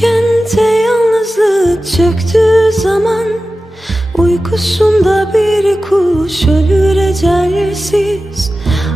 Kente yalnızlık çöktüğü zaman. Uykusunda bir kuş ölür ecelsiz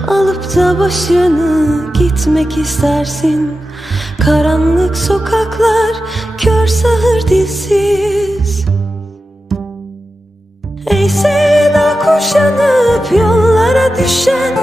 Alıp da başını gitmek istersin. Karanlık sokaklar kör sahır dilsiz. Ey sevda kuşanıp yollara düşen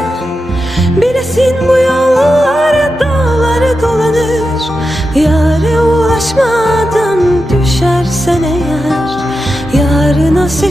Bilesin bu yollar.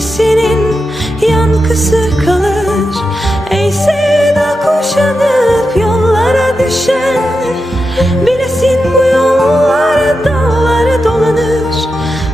Sesinin yankısı kalır. Ey sevda kuşanıp yollara düşen Bilesin bu yollara dağları dolanır.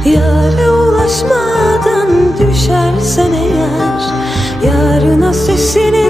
Yare ulaşmadan düşersen eğer Yarına sesinin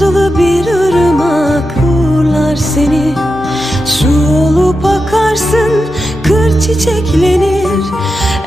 Sızılı bir ırmak uğurlar seni. Su olup akarsın kır çiçeklenir.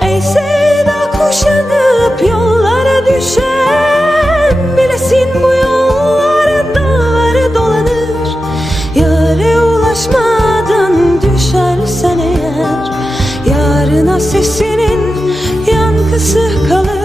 Ey sevda kuşanıp yollara düşen Bilesin bu yollara dağları dolanır. Yare ulaşmadan düşersen eğer. Yarına sesinin yankısı kalır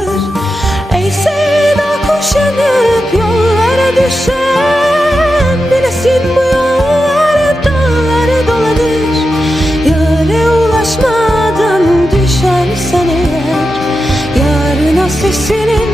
ateşinin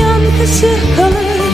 yankısı kalır.